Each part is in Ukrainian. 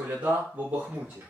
Коляда в Бахмуті.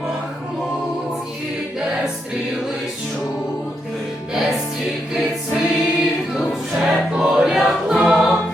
Бахмуті, де стріли чути, де стільки цвіту вже полягло,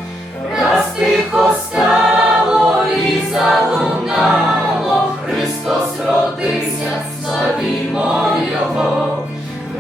раз тихо стало і залунало, Христос родився, славімо Його,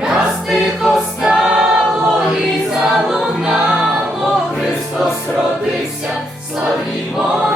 раз тихо стало і залунало, Христос родився, славімо Його.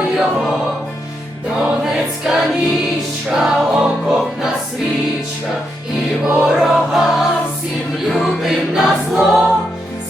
Донецька нічка, окопна свічка, і ворогам всім лютим на зло,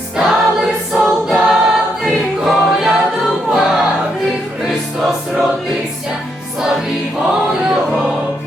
стали солдати колядувати, Христос родився, славімо Його,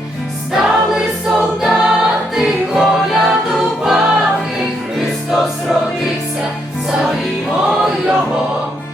стали солдати колядувати, Христос родився, славімо Його.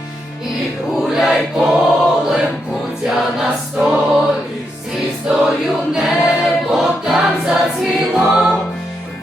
І гуляй полем путя на столі, звіздою небо там зацвіло,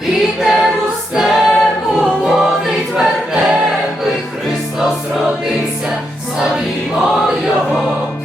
вітер у степу водить вертепи, Христос родився, славімо Його,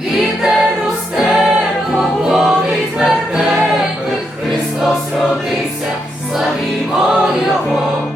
вітер у степу водить вертепи, Христос родився, славімо Його.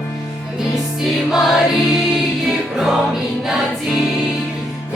Місті Марії промінь надії,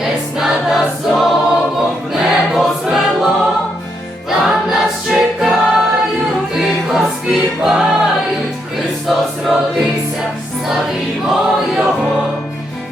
десь над Азовом небо звело, там нас чекають, тихо співають, Христос родився, славімо Його,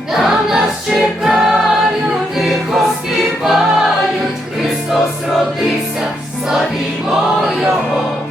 там нас чекають, тихо співають, Христос родився, славімо Його.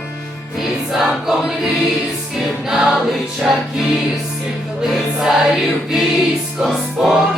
Під замком львівським на Личаківським лицарів військо спокій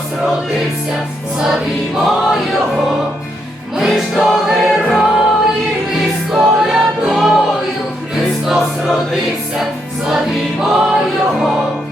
Христос родився, славімо Його, ми ж до героїв із колядою Христос родився, славімо Його.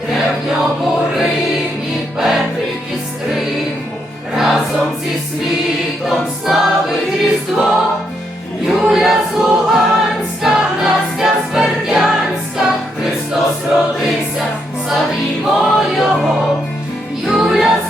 Древньому Римі Петрик Криму разом зі світом славить Різдво. Юля з Луганська, Настя з Бердянська, Христос родився, славімо Його.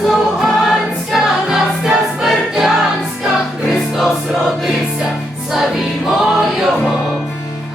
Луганська, Настя з Бердянська, Христос родився, славімо Його.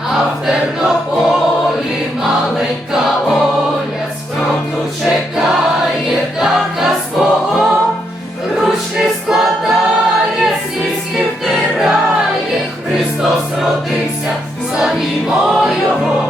А в Тернополі маленька Оля з фронту чекає тата свого, ручки складає, слізки втирає, Христос родився, славімо Його,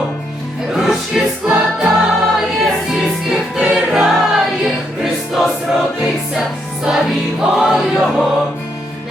славімо Його.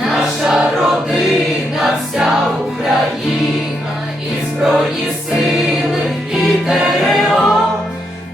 Наша родина, вся Україна, і Збройні сили, і ТРО,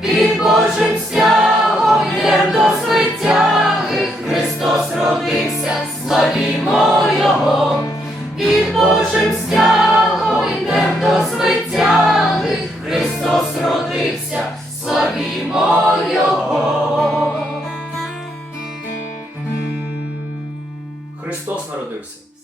під Божим стягом до звитяги, Христос родився, славімо Його, під Божим стягом Христос народився. Славімо Його.